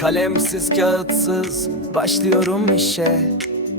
Kalemsiz kağıtsız başlıyorum işe.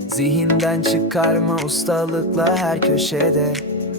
Zihinden çıkarma ustalıkla her köşede.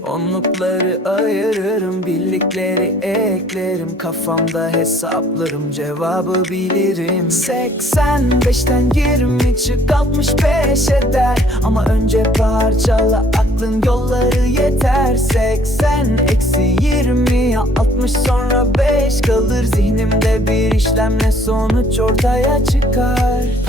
Onlukları ayırırım, birlikleri eklerim. Kafamda hesaplarım, cevabı bilirim. 85'ten 20 çık 65 eder Ama önce parçala aklın yolları yeter. 80 eksi 20 60 sonra 5 kalır Zihnimde bir işlemle sonuç ortaya çıkar?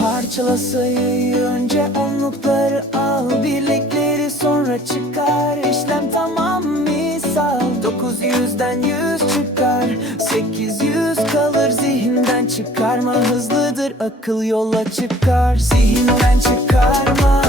Parçala sayıyı önce onlukları al Birlikleri sonra çıkar. İşlem tamam misal 900'den 100 çıkar. 800 kalır zihinden çıkarma. Hızlıdır akıl yola çıkar. Zihinden çıkarma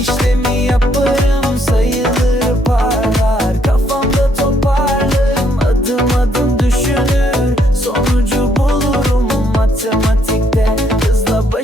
işlemi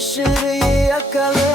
Aşırı yakalım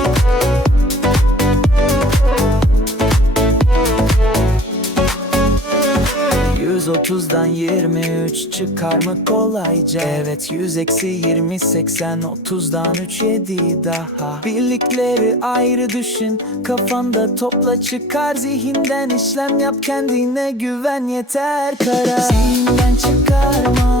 30'dan 23 çıkar mı kolayca? Evet 100 eksi 20 80 30'dan 3 7 daha. Birlikleri ayrı düşün kafanda topla çıkar. Zihinden işlem yap kendine güven yeter. Karar Zihinden çıkarma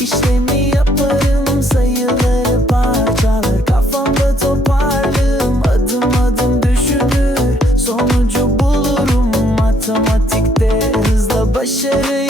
işlemi yaparım sayıları parçalar. Kafamda toparlığım adım adım düşünür. Sonucu bulurum matematikte hızla başarı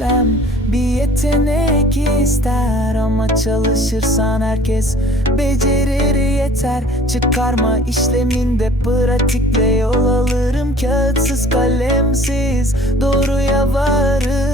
işlem bir yetenek ister Ama çalışırsan herkes becerir yeter. Çıkarma işleminde pratikle yol alırım. Kağıtsız kalemsiz doğruya varırım